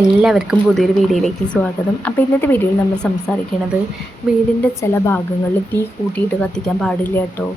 എല്ലാവർക്കും പുതിയൊരു വീഡിയോയിലേക്ക് സ്വാഗതം. അപ്പോൾ ഇന്നത്തെ വീഡിയോയിൽ നമ്മൾ സംസാരിക്കുന്നത് വീടിന്റെ ചില ഭാഗങ്ങളിൽ തീ കൂട്ടിയിട്ട് കത്തിക്കാൻ പാടില്ല കേട്ടോ.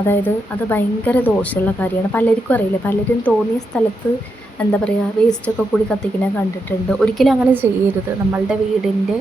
അതായത് അത് ഭയങ്കര ദോഷമുള്ള കാര്യമാണ്. പലർക്കും അറിയില്ല. പലരും തോന്നിയ സ്ഥലത്ത് എന്താ പറയുക വേസ്റ്റൊക്കെ കൂടി കത്തിക്കുന്നത് കണ്ടിട്ടുണ്ട്. ഒരിക്കലും അങ്ങനെ ചെയ്യരുത്. നമ്മളുടെ വീടിന്റെ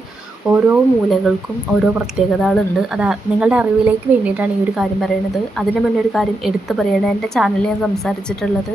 ഓരോ മൂലകൾക്കും ഓരോ പ്രത്യേകതകളുണ്ട്. അത് നിങ്ങളുടെ അറിവിലേക്ക് വേണ്ടിയിട്ടാണ് ഈ ഒരു കാര്യം പറയുന്നത് അതിന് മുന്നേ ഒരു കാര്യം എടുത്തു പറയണത് എന്റെ ചാനലിൽ ഞാൻ സംസാരിച്ചിട്ടുള്ളത്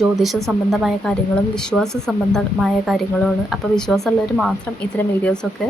ജ്യോതിഷം സംബന്ധമായ കാര്യങ്ങളും വിശ്വാസ സംബന്ധമായ കാര്യങ്ങളുമാണ്. അപ്പോൾ വിശ്വാസമുള്ളവർ മാത്രം ഇത്തരം വീഡിയോസൊക്കെ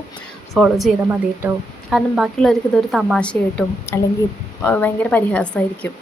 ഫോളോ ചെയ്താൽ മതി കേട്ടോ കാരണം ബാക്കിയുള്ളവർക്ക് ഇതൊരു തമാശയായിട്ടും അല്ലെങ്കിൽ ഭയങ്കര പരിഹാസമായിരിക്കും.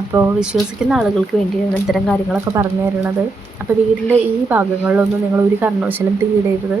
അപ്പോൾ വിശ്വസിക്കുന്ന ആളുകൾക്ക് വേണ്ടിയാണ് ഇത്തരം കാര്യങ്ങളൊക്കെ പറഞ്ഞു തരുന്നത്. അപ്പോൾ വീടിന്റെ ഈ ഭാഗങ്ങളിലൊന്നും നിങ്ങൾ ഒരു കാരണവശാലും തീയിടരുത്.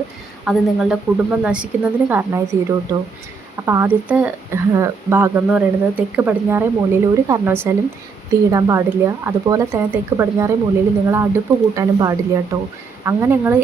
അത് നിങ്ങളുടെ കുടുംബം നശിക്കുന്നതിന് കാരണമായി തീരും കേട്ടോ. അപ്പോൾ ആദ്യത്തെ ഭാഗം എന്ന് പറയുന്നത് തെക്ക് പടിഞ്ഞാറേ മൂലയിൽ ഒരു കാരണവശാലും തീയിടാൻ പാടില്ല. അതുപോലെ തന്നെ തെക്ക് പടിഞ്ഞാറേ മൂലയിൽ നിങ്ങൾ അടുപ്പ് കൂട്ടാനും പാടില്ല കേട്ടോ. അങ്ങനെ നിങ്ങൾ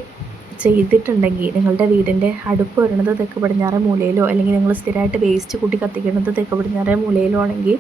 ചെയ്തിട്ടുണ്ടെങ്കിൽ നിങ്ങളുടെ വീടിന്റെ അടുപ്പ് വരുന്നത് തെക്ക് പടിഞ്ഞാറേ മൂലയിലോ അല്ലെങ്കിൽ നിങ്ങൾ സ്ഥിരമായിട്ട് വേസ്റ്റ് കൂട്ടി കത്തിക്കുന്നത് തെക്ക് പടിഞ്ഞാറേ മൂലയിലോ ആണെങ്കിൽ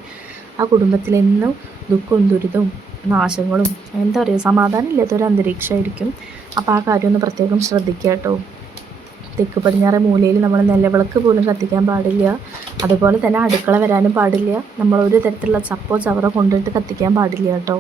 ആ കുടുംബത്തിലെന്നും ദുഃഖവും ദുരിതവും നാശങ്ങളും എന്താ പറയുക സമാധാനം ഇല്ലാത്തൊരു അന്തരീക്ഷമായിരിക്കും. അപ്പോൾ ആ കാര്യം ഒന്ന് പ്രത്യേകം ശ്രദ്ധിക്കുക കേട്ടോ. തെക്ക് പടിഞ്ഞാറ് മൂലയിൽ നമ്മൾ നിലവിളക്ക് പോലും കത്തിക്കാൻ പാടില്ല. അതുപോലെ തന്നെ അടുക്കള വരാനും പാടില്ല. നമ്മൾ ഒരു തരത്തിലുള്ള ചപ്പോ ചവറോ കൊണ്ടിട്ട് കത്തിക്കാൻ പാടില്ല കേട്ടോ.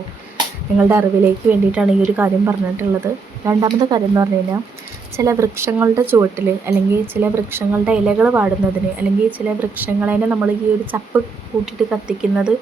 നിങ്ങളുടെ അറിവിലേക്ക് വേണ്ടിയിട്ടാണ് ഈ ഒരു കാര്യം പറഞ്ഞിട്ടുള്ളത്. രണ്ടാമത്തെ കാര്യം എന്ന് പറഞ്ഞു കഴിഞ്ഞാൽ ചില വൃക്ഷങ്ങളുടെ ചുവട്ടിൽ അല്ലെങ്കിൽ ചില വൃക്ഷങ്ങളുടെ ഇലകൾ വാടുന്നതിന് അല്ലെങ്കിൽ ചില വൃക്ഷങ്ങളെ നമ്മൾ ഈ ഒരു ചപ്പ് കൂട്ടിയിട്ട് കത്തിക്കുന്നത്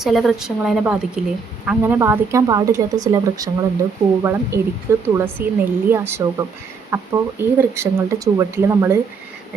ചില വൃക്ഷങ്ങളതിനെ ബാധിക്കില്ലേ? അങ്ങനെ ബാധിക്കാൻ പാടില്ലാത്ത ചില വൃക്ഷങ്ങളുണ്ട്. കൂവളം എരിക്ക് തുളസി നെല്ലി അശോകം. അപ്പോൾ ഈ വൃക്ഷങ്ങളുടെ ചുവട്ടിൽ നമ്മൾ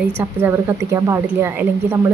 ഈ ചപ്പ് ചവറ് കത്തിക്കാൻ പാടില്ല. അല്ലെങ്കിൽ നമ്മൾ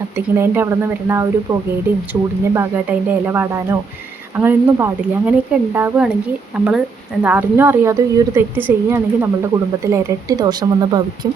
കത്തിക്കുന്നതിന്റെ അവിടെ നിന്ന് വരുന്ന ആ ഒരു പുകയുടെയും ചൂടിന്റെയും ഭാഗമായിട്ട് അതിന്റെ ഇല വാടാനോ അങ്ങനെയൊന്നും പാടില്ല. അങ്ങനെയൊക്കെ ഉണ്ടാവുകയാണെങ്കിൽ നമ്മൾ എന്താ അറിഞ്ഞോ അറിയാതോ ഈ ഒരു തെറ്റ് ചെയ്യുകയാണെങ്കിൽ നമ്മളുടെ കുടുംബത്തിൽ ഇരട്ടി ദോഷം വന്ന് ഭവിക്കും.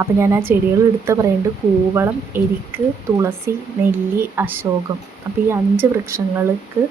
അപ്പം ഞാൻ ആ ചെടികൾ എടുത്ത് പറയുന്നുണ്ട് കൂവളം എരിക്ക് തുളസി നെല്ലി അശോകം. അപ്പോൾ ഈ അഞ്ച് വൃക്ഷങ്ങൾക്ക്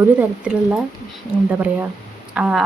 ഒരു തരത്തിലുള്ള എന്താ പറയുക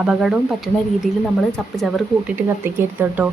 അപകടവും പറ്റുന്ന രീതിയിൽ നമ്മൾ ചപ്പ് ചവറ് കൂട്ടിയിട്ട് കത്തിക്കരുത് കേട്ടോ.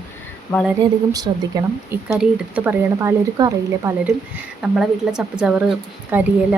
വളരെയധികം ശ്രദ്ധിക്കണം. ഈ കരി എടുത്ത് പറയണം പലർക്കും അറിയില്ല. പലരും നമ്മളെ വീട്ടിലെ ചപ്പച്ചവറ് കരിയില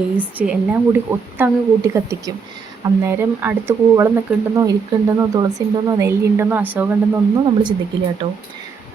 വേസ്റ്റ് എല്ലാം കൂടി ഒത്തങ്ങ് കൂട്ടി കത്തിക്കും. അന്നേരം അടുത്ത് കൂവളം നിൽക്കുന്നുണ്ടെന്നോ ഇരിക്കുന്നുണ്ടെന്നോ തുളസി ഉണ്ടെന്നോ നെല്ലിണ്ടെന്നോ അശോകം ഉണ്ടെന്നോ ഒന്നും നമ്മൾ ചിന്തിക്കില്ല കേട്ടോ.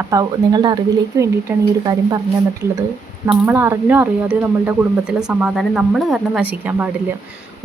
അപ്പോൾ നിങ്ങളുടെ അറിവിലേക്ക് വേണ്ടിയിട്ടാണ് ഈ ഒരു കാര്യം പറഞ്ഞു തന്നിട്ടുള്ളത്. നമ്മൾ അറിഞ്ഞോ അറിയാതെയോ നമ്മളുടെ കുടുംബത്തിലെ സമാധാനം നമ്മൾ കാരണം നശിക്കാൻ പാടില്ല.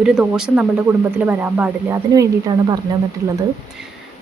ഒരു ദോഷം നമ്മളുടെ കുടുംബത്തിൽ വരാൻ പാടില്ല. അതിന് വേണ്ടിയിട്ടാണ് പറഞ്ഞു തന്നിട്ടുള്ളത്.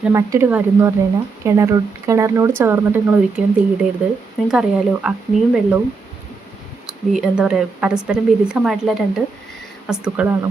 പിന്നെ മറ്റൊരു കാര്യം എന്ന് പറഞ്ഞു കഴിഞ്ഞാൽ കിണർ കിണറിനോട് ചേർന്നിട്ട് നിങ്ങൾ ഒരിക്കലും തീയിടരുത്. നിങ്ങൾക്കറിയാലോ അഗ്നിയും വെള്ളവും എന്താ പറയുക പരസ്പരം വിരുദ്ധമായിട്ടുള്ള രണ്ട് വസ്തുക്കളാണ്.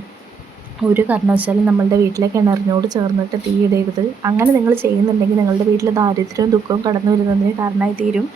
ഒരു കാരണവശാലും നമ്മളുടെ വീട്ടിലെ കിണറിനോട് ചേർന്നിട്ട് തീയിടരുത്. അങ്ങനെ നിങ്ങൾ ചെയ്യുന്നുണ്ടെങ്കിൽ നിങ്ങളുടെ വീട്ടിലെ ദാരിദ്ര്യവും ദുഃഖവും കടന്നു വരുന്നതിന് കാരണമായി തീരും.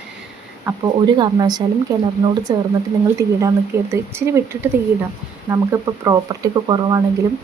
അപ്പോൾ ഒരു കാരണവശാലും കിണറിനോട് ചേർന്നിട്ട് നിങ്ങൾ തീയിടാൻ നിൽക്കരുത്. ഇച്ചിരി വിട്ടിട്ട് തീയിടാം. നമുക്കിപ്പോൾ പ്രോപ്പർട്ടി ഒക്കെ കുറവാണെങ്കിലും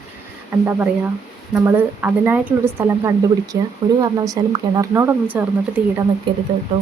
എന്താ പറയുക നമ്മൾ അതിനായിട്ടുള്ളൊരു സ്ഥലം കണ്ടുപിടിക്കുക. ഒരു കാരണവശാലും കിണറിനോടൊന്നും ചേർന്നിട്ട് തീയിടാൻ നിൽക്കരുത് കേട്ടോ.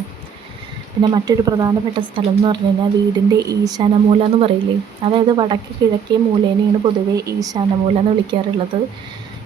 പിന്നെ മറ്റൊരു പ്രധാനപ്പെട്ട സ്ഥലം എന്ന് പറഞ്ഞു കഴിഞ്ഞാൽ വീടിന്റെ ഈശാനമൂല എന്ന് പറയില്ലേ? അതായത് വടക്ക് കിഴക്കേ മൂലേനെയാണ് പൊതുവേ ഈശാനമൂല എന്ന് വിളിക്കാറുള്ളത്.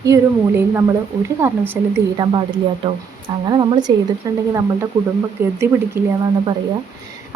ഈ ഒരു മൂലയിൽ നമ്മൾ ഒരു കാരണവശാലും തീരാൻ പാടില്ല കേട്ടോ. അങ്ങനെ നമ്മൾ ചെയ്തിട്ടുണ്ടെങ്കിൽ നമ്മളുടെ കുടുംബം ഗതി പിടിക്കില്ല എന്നാണ് പറയുക.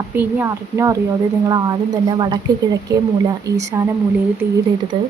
അപ്പോൾ ഇനി അറിഞ്ഞോ അറിയാതെ നിങ്ങൾ ആരും തന്നെ വടക്ക് കിഴക്കേ മൂല ഈശാന മൂലയിൽ തീയിടരുത്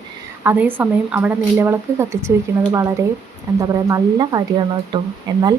അതേസമയം അവിടെ നിലവിളക്ക് കത്തിച്ച് വെക്കുന്നത് വളരെ എന്താ പറയുക നല്ല കാര്യമാണ് കേട്ടോ. എന്നാൽ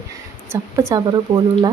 ചപ്പ് ചവറ് പോലുള്ള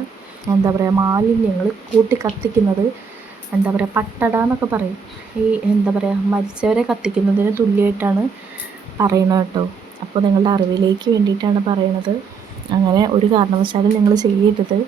എന്താ പറയുക മാലിന്യങ്ങൾ കൂട്ടി കത്തിക്കുന്നത് എന്താ പറയുക പട്ടട എന്നൊക്കെ പറയും. ഈ എന്താ പറയുക മരിച്ചവരെ കത്തിക്കുന്നതിന് തുല്യമായിട്ടാണ് പറയുന്നത് കേട്ടോ. അപ്പോൾ നിങ്ങളുടെ അറിവിലേക്ക് വേണ്ടിയിട്ടാണ് പറയണത്. അങ്ങനെ ഒരു കാരണവശാലും നിങ്ങൾ ചെയ്യരുത്.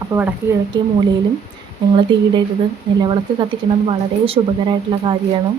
അപ്പോൾ വടക്ക് കിഴക്കേ മൂലയിലും നിങ്ങൾ തീയിടരുത്. നിലവിളക്ക് കത്തിക്കണം വളരെ ശുഭകരമായിട്ടുള്ള കാര്യമാണ്.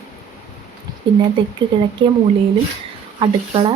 പിന്നെ തെക്ക് കിഴക്കേ മൂലയിലും അടുക്കള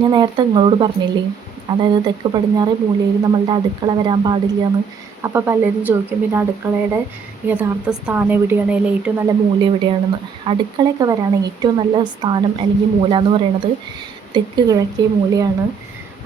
ഞാൻ നേരത്തെ നിങ്ങളോട് പറഞ്ഞില്ലേ? അതായത് തെക്ക് പടിഞ്ഞാറേ മൂലയിൽ നമ്മളുടെ അടുക്കള വരാൻ പാടില്ല എന്ന് അപ്പോൾ പലരും ചോദിക്കും പിന്നെ അടുക്കളയുടെ യഥാർത്ഥ സ്ഥാനം എവിടെയാണ്? അല്ലെങ്കിൽ ഏറ്റവും നല്ല മൂല എവിടെയാണെന്ന്? അടുക്കളയൊക്കെ വരാണെങ്കിൽ ഏറ്റവും നല്ല സ്ഥാനം അല്ലെങ്കിൽ മൂല എന്ന് പറയുന്നത് തെക്ക് കിഴക്കേ മൂലയാണ്.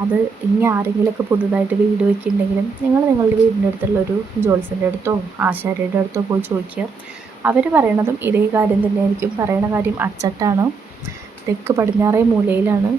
അത് ഇനി ആരെങ്കിലുമൊക്കെ പുതുതായിട്ട് വീട് വയ്ക്കുന്നുണ്ടെങ്കിലും നിങ്ങൾ നിങ്ങളുടെ വീടിന്റെ അടുത്തുള്ള ഒരു ജോത്സ്യന്റെ അടുത്തോ ആശാരിയുടെ അടുത്തോ പോയി ചോദിക്കുക. അവർ പറയണതും ഇതേ കാര്യം തന്നെയായിരിക്കും. പറയണ കാര്യം അച്ചട്ടാണ്. തെക്ക് പടിഞ്ഞാറേ മൂലയിലാണ്.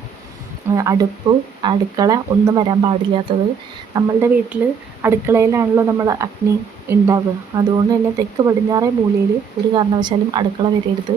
അടുപ്പ് അടുക്കള ഒന്നും വരാൻ പാടില്ലാത്തത്. നമ്മളുടെ വീട്ടിൽ അടുക്കളയിലാണല്ലോ നമ്മൾ അഗ്നി ഉണ്ടാവുക. അതുകൊണ്ട് തന്നെ തെക്ക് പടിഞ്ഞാറേ മൂലയിൽ ഒരു കാരണവശാലും അടുക്കള വരരുത്.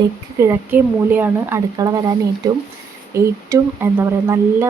തെക്ക് കിഴക്കേ മൂലയാണ് അടുക്കള വരാൻ ഏറ്റവും ഏറ്റവും എന്താ പറയുക നല്ല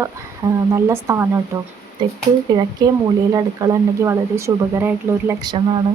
നല്ല സ്ഥാനം കേട്ടോ. തെക്ക് കിഴക്കേ മൂലയിൽ അടുക്കള ഉണ്ടെങ്കിൽ വളരെ ശുഭകരമായിട്ടുള്ള ഒരു ലക്ഷണമാണ്.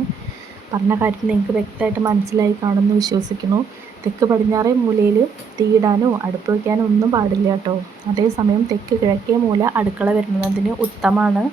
പറഞ്ഞ കാര്യത്തിൽ നിങ്ങൾക്ക് വ്യക്തമായിട്ട് മനസ്സിലായി കാണുമെന്ന് വിശ്വസിക്കുന്നു. തെക്ക് പടിഞ്ഞാറേ മൂലയിൽ തീയിടാനോ അടുപ്പ് വയ്ക്കാനോ ഒന്നും പാടില്ല കേട്ടോ. അതേസമയം തെക്ക് കിഴക്കേ മൂല അടുക്കള വരുന്നതിന് ഉത്തമമാണ്.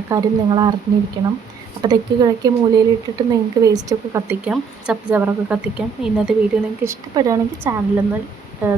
അക്കാര്യം നിങ്ങൾ അറിഞ്ഞിരിക്കണം. അപ്പോൾ തെക്ക് കിഴക്കേ മൂലയിലിട്ടിട്ട് നിങ്ങൾക്ക് വേസ്റ്റൊക്കെ കത്തിക്കാം ചപ്പ് ചവറൊക്കെ കത്തിക്കാം. ഇന്നത്തെ വീഡിയോ നിങ്ങൾക്ക് ഇഷ്ടപ്പെടുകയാണെങ്കിൽ ചാനലൊന്ന്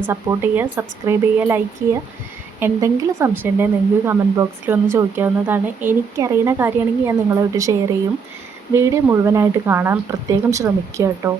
സപ്പോർട്ട് ചെയ്യുക സബ്സ്ക്രൈബ് ചെയ്യുക ലൈക്ക് ചെയ്യുക. എന്തെങ്കിലും സംശയം ഉണ്ടെങ്കിൽ നിങ്ങൾക്ക് കമന്റ് ബോക്സിൽ ഒന്ന് ചോദിക്കാവുന്നതാണ്. എനിക്കറിയുന്ന കാര്യമാണെങ്കിൽ ഞാൻ നിങ്ങളോട് ഷെയർ ചെയ്യും. വീഡിയോ മുഴുവനായിട്ട് കാണാൻ പ്രത്യേകം ശ്രമിക്കുക കേട്ടോ.